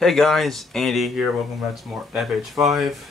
Hey guys, Andy here. Welcome back to more FH5.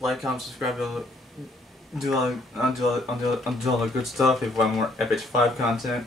Like, comment, subscribe, do all the, do all, do all, do all, the good stuff if you want more FH5 content.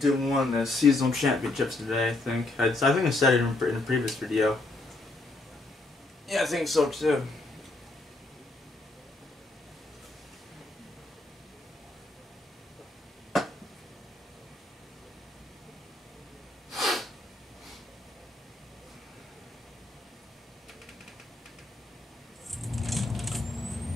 Did won the seasonal championships today, I think. I, I think I said it in, in the previous video. Yeah, I think so too.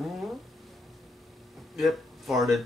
Mm-hmm. Yep, farted.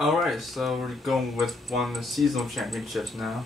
Alright, so we're going with one of the seasonal championships now.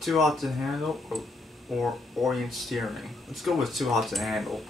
Too hot to handle or, or orient steering? Let's go with too hot to handle.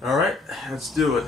Alright, let's do it.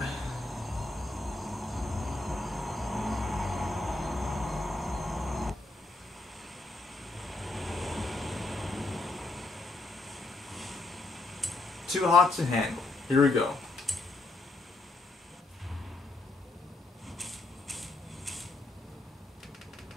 Too hot to handle. Here we go.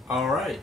Alright.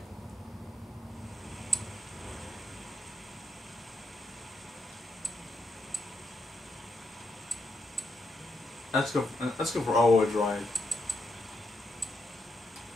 Let's go. Let's go for all-wheel drive.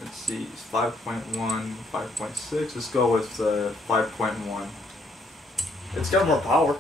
Let's see, it's 5.1, 5.6. Let's go with uh, 5.1. It's got more power.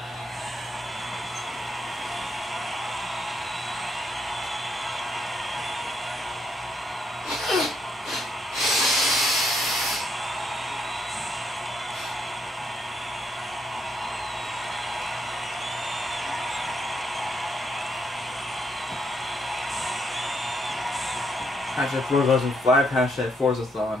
Hashtag Forza 5, hashtag Forzathon.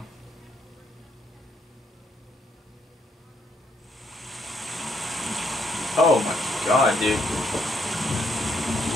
Oh my god, dude.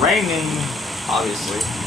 Raining, obviously.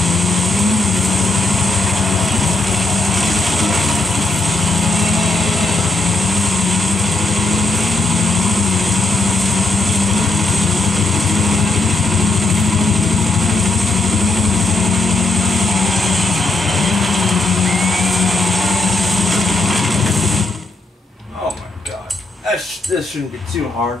this shouldn't be too hard.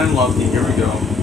Time, Lucky. Here we go.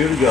Two to go.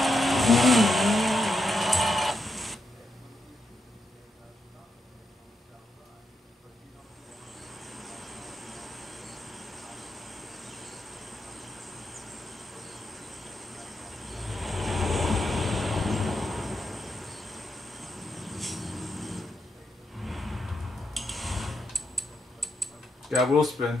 Yeah, we'll spin. Up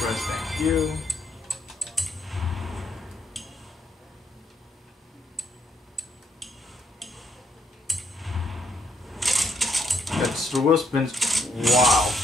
press, thank you. That's the wheel spins. Wow.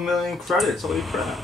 12 million credits. Holy crap.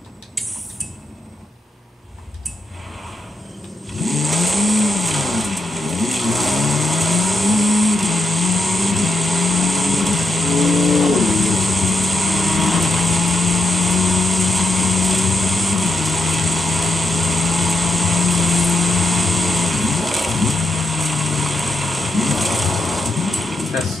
Cas-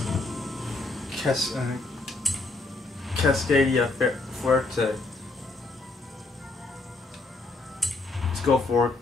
Cas- uh, Cascadia Fuerte. Let's go for it.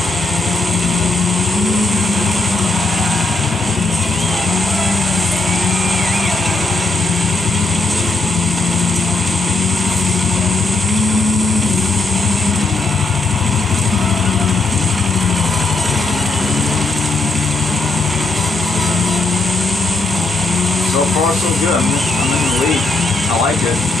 I like it.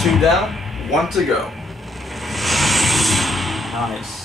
Two down, one to go. Nice.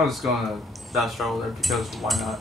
I was just going to dash roll there because why not?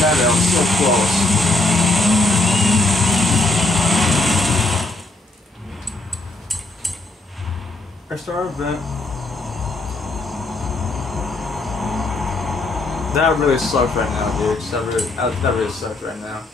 That was so close. Restart event. That really sucks right now, dude. That really, that, that really sucks right now.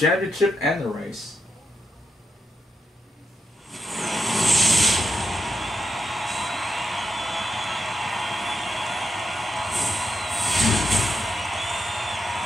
championship and the race.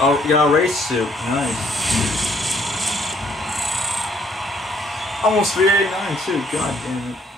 Oh, you got a race suit. Nice. Almost 389 too. God damn it.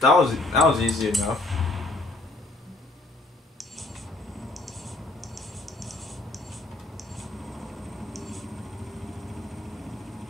That was that was easy enough.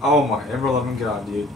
Oh my ever loving god, dude.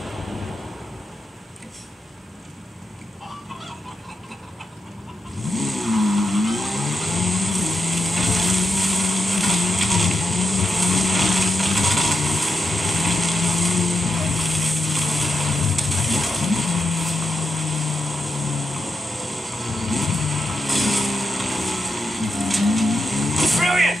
Brilliant!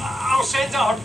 I'll send out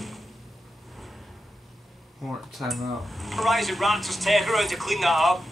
More time out. Horizon Raptors take up.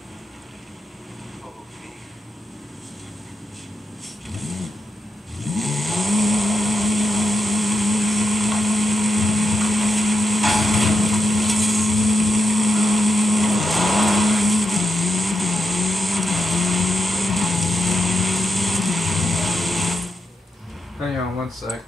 Hang on one sec.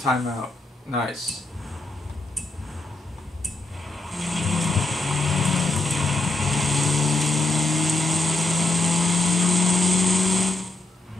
Timeout. Nice.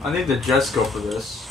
I need the Jesko for this.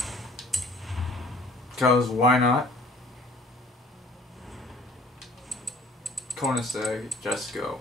Because why not? Koenigsegg, Jesko.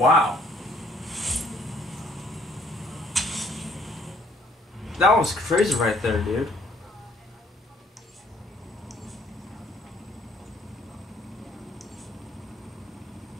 Wow. That was crazy right there, dude.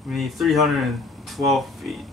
We need 312 feet.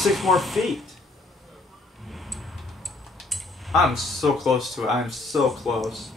Seventy-six more feet. I'm so close to it. I'm so close.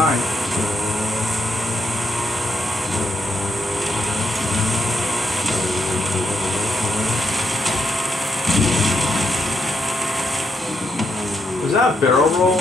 J89. Was that a barrel roll?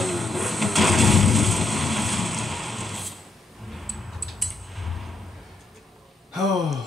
Oh.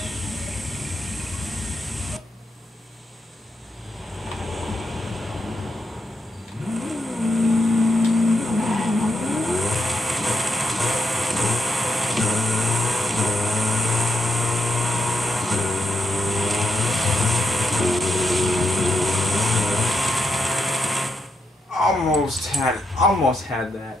Almost had almost had that.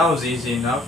That was easy enough.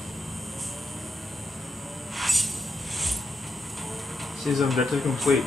Season objective complete.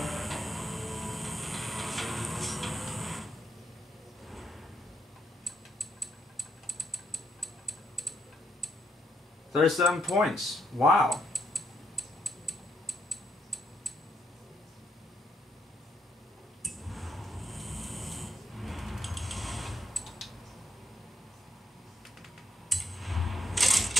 Thirty-seven points. Wow.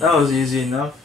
That was easy enough.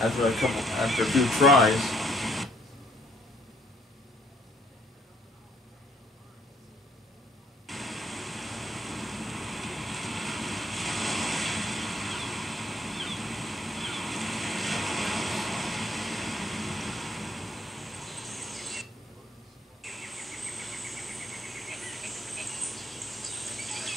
After a couple, after a few tries.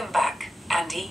Welcome back, Andy.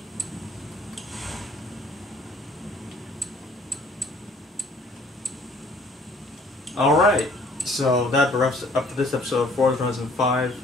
Alright, so that wraps up this episode of Forza Horizon 5.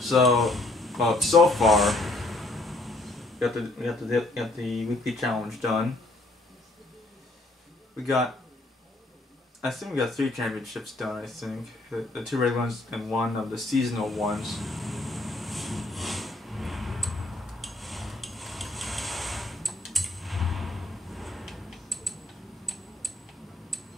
So, well, so far, we got the we got the got the weekly challenge done. We got, I think we got three championships done. I think the, the two regular ones and one of the seasonal ones.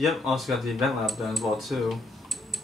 Yep, also got the event lab done as well too.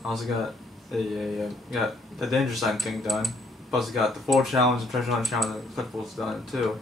I also got a, uh, got the danger sign thing done. Plus got the four challenge, the treasure hunt challenge, and the collectibles done too.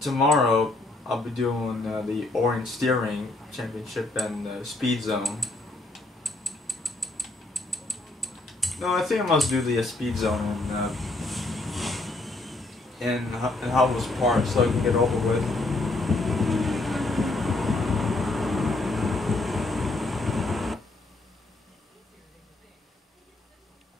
Tomorrow I'll be doing uh, the Orange Steering Championship and the Speed Zone. No, I think I must do the uh, speed zone on uh, in, in Hubble's part so I can get over with.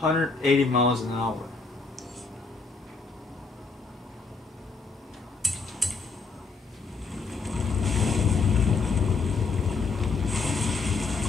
Hundred eighty miles an hour.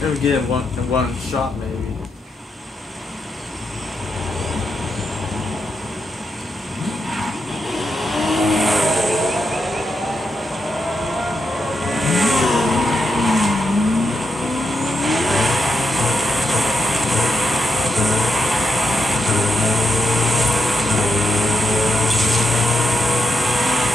Maybe get one in one shot maybe.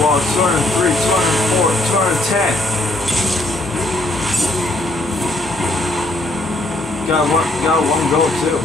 Wow, 203, 204, 210. Got one, got one go too.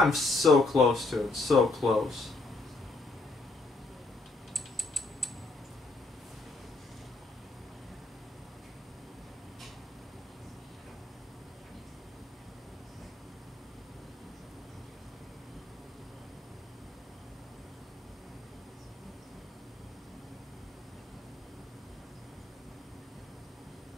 I'm so close to it, so close.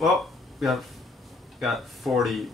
Well, we got got 40,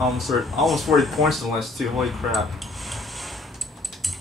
almost 30, almost 40 points in the list too. Holy crap!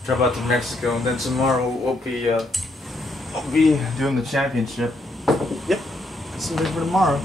Drive out to Mexico, and then tomorrow we'll be uh, I'll be doing the championship. Yep, that's something for tomorrow.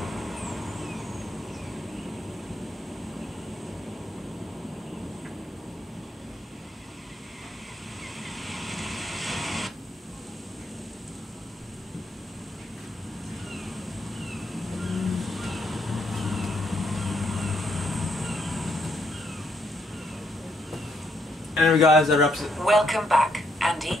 Anyway, guys, that wraps it. Welcome back, Andy.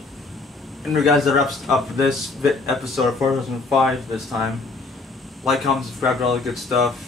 Anyway, guys, that wraps up this episode of Forza 5 this time. Like, comment, subscribe to all the good stuff.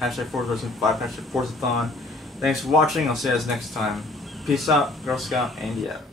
Hashtag Forza 5, hashtag Forzathon. Thanks for watching. I'll see you guys next time. Peace out, Girl Scout, Andy out.